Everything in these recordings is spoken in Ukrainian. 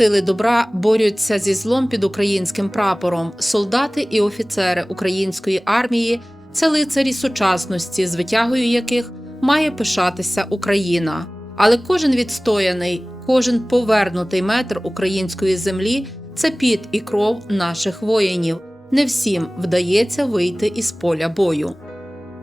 сили добра борються зі злом під українським прапором. Солдати і офіцери української армії це лицарі сучасності, з витягою яких має пишатися Україна. Але кожен відстояний, кожен повернутий метр української землі це піт і кров наших воїнів. Не всім вдається вийти із поля бою.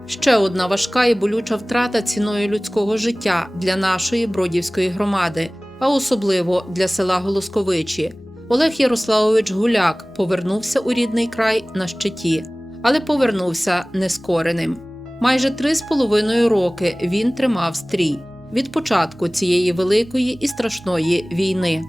Ще одна важка і болюча втрата ціною людського життя для нашої бродівської громади, а особливо для села Голосковичі. Олег Ярославович Гуляк повернувся у рідний край на щиті, але повернувся нескореним. Майже три з половиною роки він тримав стрій від початку цієї великої і страшної війни.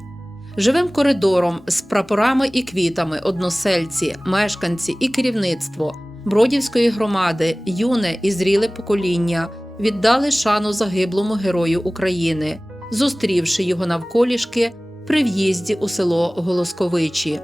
Живим коридором з прапорами і квітами односельці, мешканці і керівництво Бродівської громади, юне і зріле покоління віддали шану загиблому герою України, зустрівши його навколішки при в'їзді у село Голосковичі.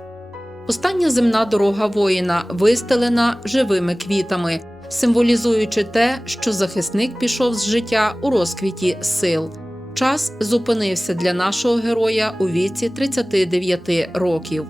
Остання земна дорога воїна вистелена живими квітами, символізуючи те, що захисник пішов з життя у розквіті сил. Час зупинився для нашого героя у віці 39 років.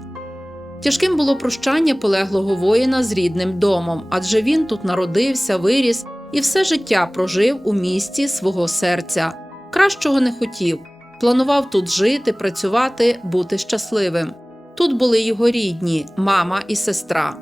Тяжким було прощання полеглого воїна з рідним домом, адже він тут народився, виріс і все життя прожив у місті свого серця. Кращого не хотів, планував тут жити, працювати, бути щасливим. Тут були його рідні, мама і сестра.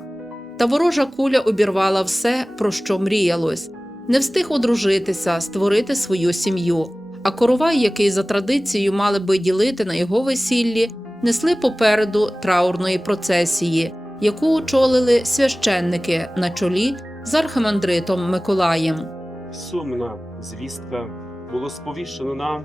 Та ворожа куля обірвала все, про що мріялось. Не встиг одружитися, створити свою сім'ю. А коровай, який за традицією мали би ділити на його весіллі, несли попереду траурної процесії, яку очолили священники на чолі з архимандритом Миколаєм. Сумна звістка було сповіщено нам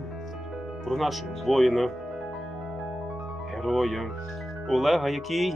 про нашого воїна, героя Олега, який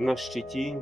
на щиті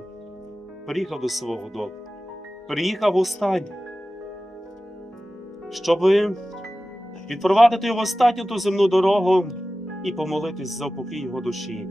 приїхав до свого дому. Приїхав останній, щоб відпровадити його останню ту земну дорогу і помолитись за упокій його душі.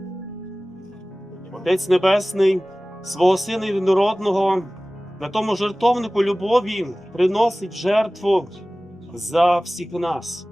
Отець Небесний, свого Сина Єдинородного, на тому жертовнику любові приносить жертву за всіх нас.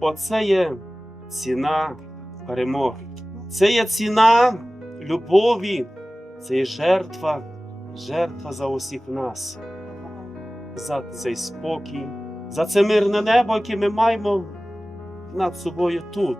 Оце є ціна перемоги. Це є ціна любові, це є жертва, жертва за усіх нас, за цей спокій, за це мирне небо, яке ми маємо над собою тут,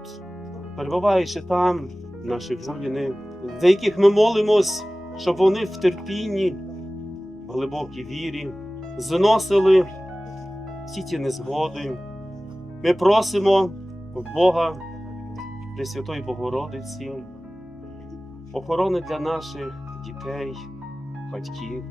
перебуваючи там, наші воїни, за яких ми молимось, щоб вони в терпінні, в глибокій вірі зносили всі ті незгоди. Ми просимо Бога, Пресвятої Богородиці, охорони для наших дітей, батьків,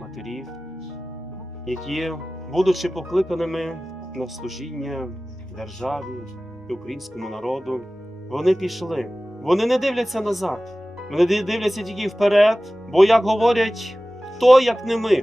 матерів, які, будучи покликаними на служіння державі і українському народу, вони пішли. Вони не дивляться назад, вони ди- дивляться тільки вперед, бо, як говорять, хто як не ми.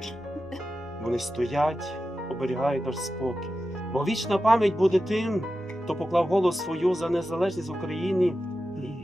Вони стоять, оберігають наш спокій. Бо вічна пам'ять буде тим, хто поклав голос свою за незалежність України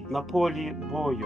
на полі бою.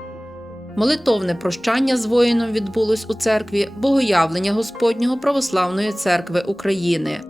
Молитовне прощання з воїном відбулось у церкві Богоявлення Господнього Православної церкви України.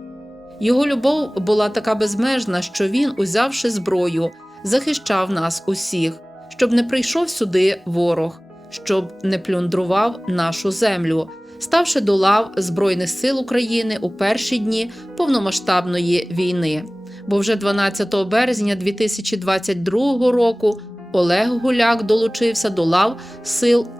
Його любов була така безмежна, що він, узявши зброю, захищав нас усіх, щоб не прийшов сюди ворог, щоб не плюндрував нашу землю, ставши до лав Збройних сил України у перші дні повномасштабної війни. Бо вже 12 березня 2022 року Олег Гуляк долучився до лав Сил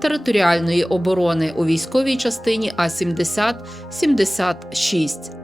територіальної оборони у військовій частині А-70-76.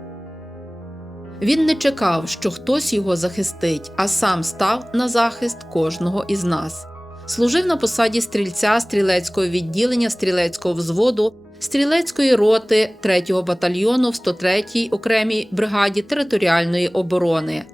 Він не чекав, що хтось його захистить, а сам став на захист кожного із нас. Служив на посаді стрільця стрілецького відділення стрілецького взводу, стрілецької роти 3-го батальйону в 103-й окремій бригаді територіальної оборони.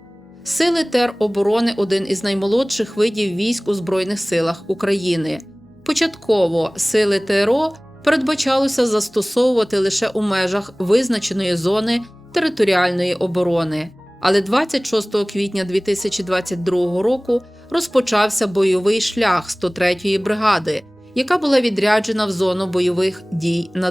Сили тероборони один із наймолодших видів військ у Збройних силах України. Початково сили ТРО передбачалося застосовувати лише у межах визначеної зони територіальної оборони. Але 26 квітня 2022 року розпочався бойовий шлях 103-ї бригади, яка була відряджена в зону бойових дій на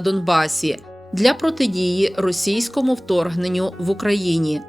Донбасі для протидії російському вторгненню в Україні.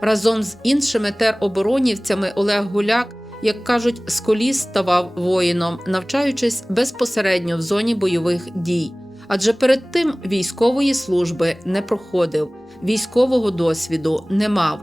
Разом з іншими тероборонівцями Олег Гуляк як кажуть, з коліс ставав воїном, навчаючись безпосередньо в зоні бойових дій. Адже перед тим військової служби не проходив, військового досвіду не мав.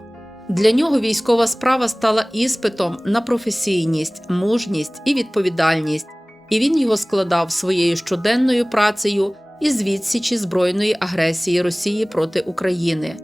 Для нього військова справа стала іспитом на професійність, мужність і відповідальність, і він його складав своєю щоденною працею із відсічі збройної агресії Росії проти України.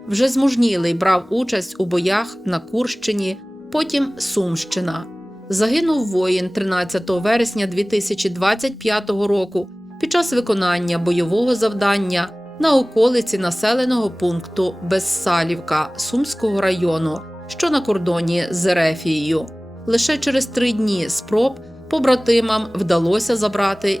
Вже змужнілий брав участь у боях на Курщині, потім Сумщина. Загинув воїн 13 вересня 2025 року під час виконання бойового завдання на околиці населеного пункту Безсалівка Сумського району, що на кордоні з Ерефією. Лише через три дні спроб побратимам вдалося забрати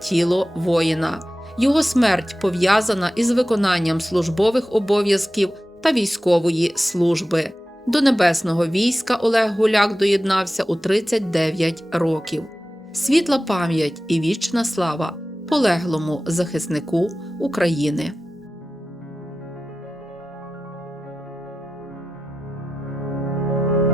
тіло воїна. Його смерть пов'язана із виконанням службових обов'язків та військової служби. До небесного війська Олег Гуляк доєднався у 39 років. Світла пам'ять і вічна слава полеглому захиснику України.